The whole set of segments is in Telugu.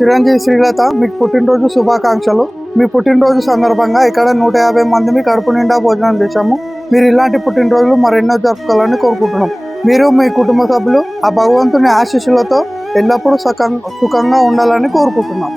చిరంజీవి శ్రీలత మీకు పుట్టినరోజు శుభాకాంక్షలు. మీ పుట్టినరోజు సందర్భంగా ఇక్కడ నూట యాభై మంది కడుపు నిండా భోజనం చేశాము. మీరు ఇలాంటి పుట్టినరోజులు మరెన్నో జరుపుకోవాలని కోరుకుంటున్నాం. మీరు మీ కుటుంబ సభ్యులు ఆ భగవంతుని ఆశీస్సులతో ఎల్లప్పుడూ సకంగా సుఖంగా ఉండాలని కోరుకుంటున్నాం.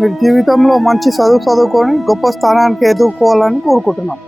మీరు జీవితంలో మంచి చదువు చదువుకొని గొప్ప స్థానానికి ఎదుర్కోవాలని కోరుకుంటున్నాం.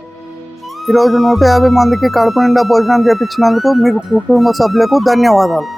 ఈరోజు నూట యాభై మందికి కడుపు నిండా భోజనం చేపించినందుకు మీకు కుటుంబ సభ్యులకు ధన్యవాదాలు.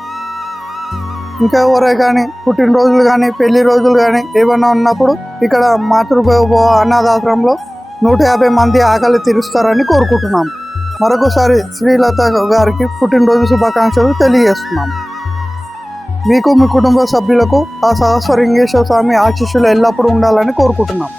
ఇంకా ఎవరే కానీ పుట్టినరోజులు కానీ పెళ్ళి రోజులు కానీ ఏమైనా ఉన్నప్పుడు ఇక్కడ మాతృభవ అనాథాశ్రమంలో నూట యాభై మంది ఆకలి తీరుస్తారని కోరుకుంటున్నాం. మరొకసారి శ్రీలత గారికి పుట్టినరోజు శుభాకాంక్షలు తెలియజేస్తున్నాం. మీకు మీ కుటుంబ సభ్యులకు ఆ సహస్వరింగేశ్వర స్వామి ఆశీస్సులు ఎల్లప్పుడూ ఉండాలని కోరుకుంటున్నాం.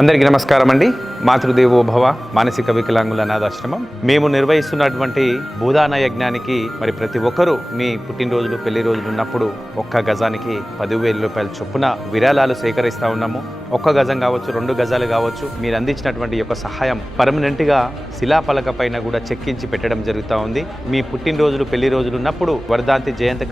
అందరికీ నమస్కారం అండి. మాతృదేవోభవ మానసిక వికలాంగుల అనాథాశ్రమం మేము నిర్వహిస్తున్నటువంటి భూదాన యజ్ఞానికి మరి ప్రతి ఒక్కరూ మీ పుట్టినరోజులు పెళ్ళి రోజులు ఉన్నప్పుడు ఒక్క గజానికి పదివేల రూపాయల చొప్పున విరాళాలు సేకరిస్తూ ఉన్నాము. ఒక్క గజం కావచ్చు రెండు గజాలు కావచ్చు మీరు అందించినటువంటి యొక్క సహాయం పర్మనెంట్గా శిలాపలక పైన కూడా చెక్కించి పెట్టడం జరుగుతూ ఉంది. మీ పుట్టినరోజులు పెళ్ళి రోజులు ఉన్నప్పుడు వర్ధాంతి జయంతి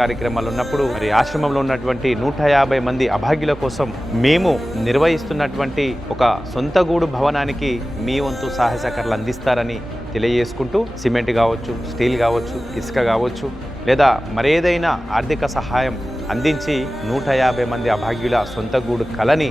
కార్యక్రమాలు ఉన్నప్పుడు మరి ఆశ్రమంలో ఉన్నటువంటి నూట యాభై మంది అభాగ్యుల కోసం మేము నిర్వహిస్తున్నటువంటి ఒక సొంత గూడు భవనానికి మీ వంతు సహాయ సహకారాలు అందిస్తారని తెలియజేసుకుంటూ సిమెంట్ కావచ్చు స్టీల్ కావచ్చు ఇసుక కావచ్చు లేదా మరేదైనా ఆర్థిక సహాయం అందించి నూట యాభై మంది అభాగ్యుల సొంత గూడు కలని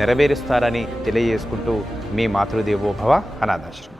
నెరవేరుస్తారని తెలియజేసుకుంటూ మీ మాతృదేవోభవ అనాథాశ్రమం.